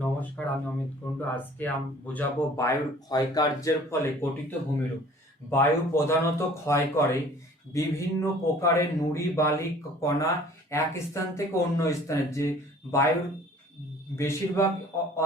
নমস্কার, আমি অমিত কুণ্ডু। আজকে আমি বোঝাবো বায়ুর ক্ষয়কার্যের ফলে গঠিত ভূমিরূপ। বায়ু প্রধানত ক্ষয় করে বিভিন্ন প্রকারের নুড়ি, বালি, কণা এক স্থান থেকে অন্য স্থানে, যে বায়ুর বেশিরভাগ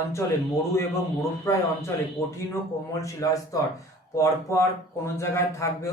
অঞ্চলে, মরু এবং মরুপ্রায় অঞ্চলে কঠিন ও কোমল শিলাস্তর পরপর কোনো জায়গায় থাকবে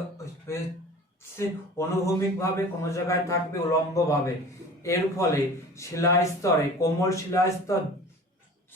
অনুভূমিকভাবে কোনো জায়গায় থাকবে, উলম্বভাবে। এর ফলে শিলাস্তরে, কোমল শিলাস্তর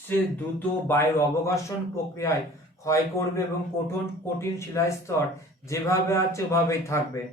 সে দ্রুত বায়ুর অবঘর্ষণ প্রক্রিয়ায় ক্ষয় করবে এবং কঠিন কঠিন শিলাস্তর যেভাবে আছে ওভাবেই থাকবে।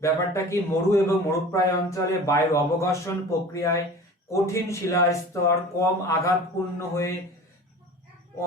ব্যাপারটা কি, মরু এবং মরুপ্রায় অঞ্চলে বায়ুর অবঘর্ষণ প্রক্রিয়ায় কঠিন শিলাস্তর কম আঘাতপূর্ণ হয়ে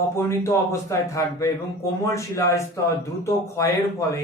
অপরিণত অবস্থায় থাকবে এবং কোমল শিলাস্তর দ্রুত ক্ষয়ের ফলে,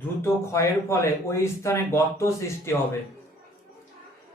দ্রুত ক্ষয়ের ফলে ওই স্থানে গর্ত সৃষ্টি হবে।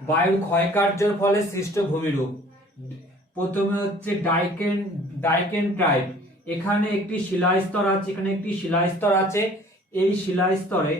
বায়ুর ক্ষয়কার্যের ফলে সৃষ্ট ভূমিরূপ। প্রথমে হচ্ছে ডাইকেন ডাইকেন ট্রাইব এখানে একটি শিলাস্তর আছে, এখানে একটি শিলাস্তর আছে। এই শিলাস্তরে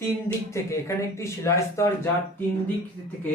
তিন দিক থেকে, এখানে একটি শিলাস্তর যার তিন দিক থেকে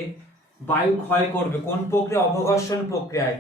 বায়ু ক্ষয় করবে। কোন প্রক্রিয়া? অবঘর্ষণ প্রক্রিয়ায়।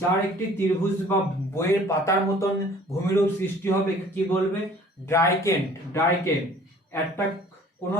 যার একটি ত্রিভুজ বা বইয়ের পাতার মতন ভূমিরূপ সৃষ্টি হবে, কি বলবে? ড্রাইকেন্ট ড্রাইকেন্ট একটা কোনো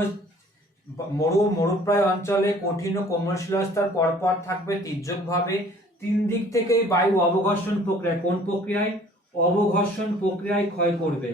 মরু, মরুপ্রায় অঞ্চলে কঠিন ও কোমল শিলাস্তর পরপর থাকবে তির্যকভাবে। তিন দিক থেকেই বায়ু অবঘর্ষণ প্রক্রিয়া কোন প্রক্রিয়ায়? অবঘর্ষণ প্রক্রিয়ায় ক্ষয় করবে।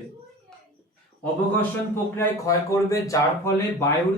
অবঘর্ষণ প্রক্রিয়ায় ক্ষয় করবে যার ফলে বায়ুর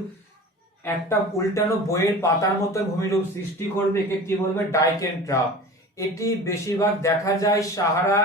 একটা উল্টানো বইয়ের পাতার মতো ভূমিরূপ সৃষ্টি করবে, একে কি বলবে? ডাইকেন ট্রাপ। এটি বেশিরভাগ দেখা যায় সাহারা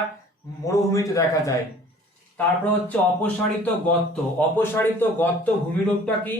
মরুভূমিতে দেখা যায়। তারপর হচ্ছে অপসারিত গর্ত। অপসারিত গর্ত ভূমিরূপটা কি?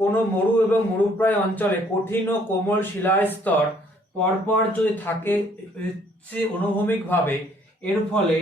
কোনো মরু এবং মরুপ্রায় অঞ্চলে কঠিন ও কোমল শিলাস্তর পরপর যদি থাকে, হচ্ছে অনুভূমিকভাবে, এর ফলে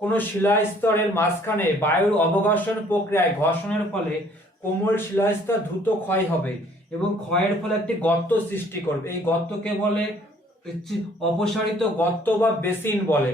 কোনো শিলাস্তরের মাঝখানে বায়ুর অবঘর্ষণ প্রক্রিয়ায় ঘর্ষণের ফলে কোমল শিলাস্তর দ্রুত ক্ষয় হবে এবং ক্ষয়ের ফলে একটি গর্ত সৃষ্টি করবে। এই গর্তকে বলে অপসারিত গর্ত বা বেসিন বলে।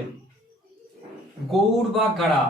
গৌড় বা গাড়া,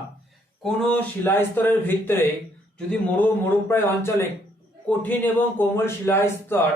কোনো শিলাস্তরের ভিতরে যদি মরু মরুপ্রায় অঞ্চলে কঠিন এবং কোমল শিলাস্তর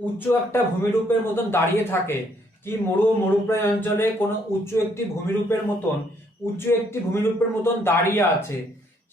উচ্চ একটা ভূমিরূপের মতন দাঁড়িয়ে থাকে। কি মরু মরুপ্রায় অঞ্চলে কোনো উচ্চ একটি ভূমিরূপের মতন, উচ্চ একটি ভূমিরূপের মতন দাঁড়িয়ে আছে?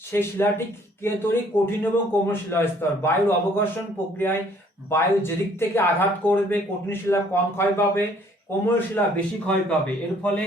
সেই শিলাটি কে তৈরি? কঠিন এবং কোমল শিলাস্তর বায়ুর অবঘর্ষণ প্রক্রিয়ায় বায়ু যেদিক থেকে আঘাত করবে, কঠিন শিলা কম ক্ষয় পাবে, কোমল শিলা বেশি ক্ষয় পাবে। এর ফলে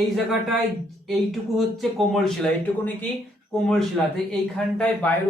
এই জায়গাটায় এইটুকু হচ্ছে কোমল শিলা। এইটুকু নাকি কোমল শিলাতে এইখানটায় বায়ুর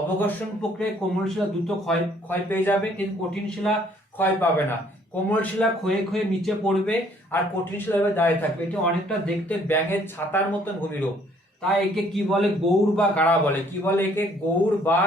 অবঘর্ষণ প্রক্রিয়ায় কোমল শিলা দ্রুত ক্ষয় ক্ষয় পেয়ে যাবে, কিন্তু কঠিন শিলা ক্ষয় পাবে না। কোমল শিলা ক্ষয়ে ক্ষয়ে নিচে পড়বে আর কঠিন শিলা এভাবে দাঁড়িয়ে থাকবে। এটি অনেকটা দেখতে ব্যাঙের ছাতার মতন ভূমিরূপ তাই একে কি বলে? গৌড় বা গাড়া বলে। কি বলে একে? গৌড় বা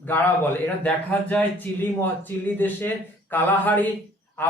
গাড়া বলে। এটা দেখা যায় চিলি চিলি দেশের কালাহারি,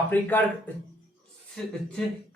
আফ্রিকার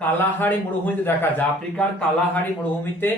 কালাহারি মরুভূমিতে দেখা যায়। আফ্রিকার কালাহারি মরুভূমিতে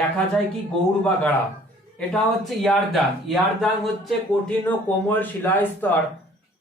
দেখা যায় কি? গৌড় বা গাড়া। এটা হচ্ছে ইয়ারদাং ইয়ারদাং হচ্ছে কঠিন ও কোমল শিলাস্তর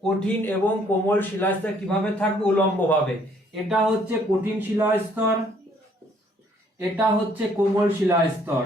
কঠিন এবং কোমল শিলাস্তর কীভাবে থাকবে? উলম্বভাবে। এটা হচ্ছে কঠিন শিলাস্তর এটা হচ্ছে কোমল শিলাস্তর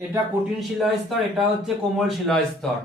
এটা কঠিন শিলাস্তর এটা হচ্ছে কোমল শিলাস্তর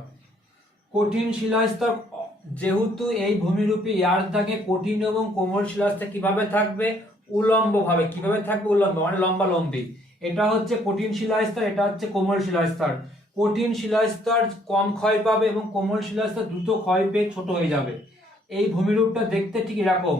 কঠিন শিলাস্তর যেহেতু এই ভূমিরূপে ইয়ার দাগে কঠিন এবং কোমল শিলাস্তর কীভাবে থাকবে? উলম্ব ভাবে কীভাবে থাকবে? উলম্ব মানে লম্বা লম্বি এটা হচ্ছে কঠিন শিলাস্তর এটা হচ্ছে কোমল শিলাস্তর কঠিন শিলাস্তর কম ক্ষয় পাবে এবং কোমল শিলাস্তর দ্রুত ক্ষয় পেয়ে ছোট হয়ে যাবে। এই ভূমিরূপটা দেখতে ঠিক এরকম।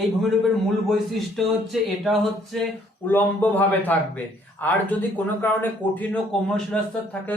এই ভূমিরূপের মূল বৈশিষ্ট্য হচ্ছে এটা হচ্ছে উলম্বভাবে থাকবে। আর যদি কোনো কারণে কঠিন ও কোমল শিলাস্তর থাকে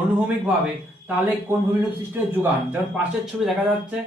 অনুভূমিক ভাবে তাহলে কোন ভূমিরূপ সৃষ্টির যোগান? যেমন পাশের ছবি দেখা যাচ্ছে,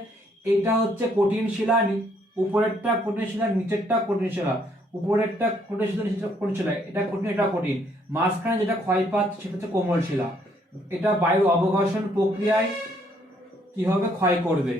এটা হচ্ছে কঠিন শিলা উপরেরটা কঠিন শিলা, নিচেরটা কঠিন শিলা। উপরেরটা কঠিন শিলা নিচেরটা কঠিন শিলা এটা কঠিন এটা কঠিন। মাঝখানে যেটা ক্ষয়পাত, সেটা হচ্ছে কোমল শিলা এটা বায়ু অবঘর্ষণ প্রক্রিয়ায় কীভাবে ক্ষয় করবে?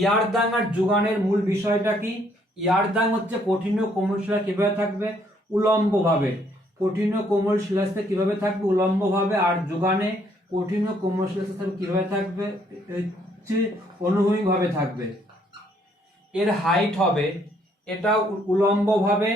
ইয়ারদাং আর যুগানের মূল বিষয়টা কি? ইয়ারদাং হচ্ছে কঠিন ও কোমল শিলা কীভাবে থাকবে? উলম্ব ভাবে কঠিন ও কোমল শিলাস্তে কীভাবে থাকবে? উলম্ব ভাবে আর যুগানে কঠিন ও কোমল শিলাস্তে কীভাবে থাকবে? হচ্ছে অনুভূমিকভাবে থাকবে। এর হাইট হবে, এটা উলম্বভাবে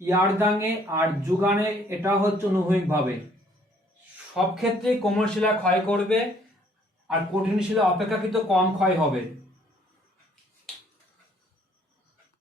ইয়ারদাঙে আর যুগানে এটা হচ্ছে অনুভূমিকভাবে। সব ক্ষেত্রেই কোমল শিলা ক্ষয় করবে আর কঠিন শিলা অপেক্ষাকৃত কম ক্ষয় হবে।